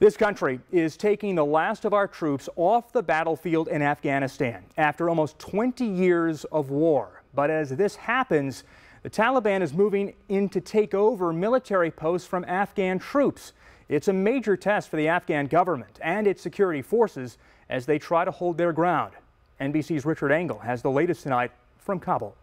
This country is taking the last of our troops off the battlefield in Afghanistan after almost 20 years of war. But as this happens, the Taliban is moving in to take over military posts from Afghan troops. It's a major test for the Afghan government and its security forces as they try to hold their ground. NBC's Richard Engel has the latest tonight from Kabul.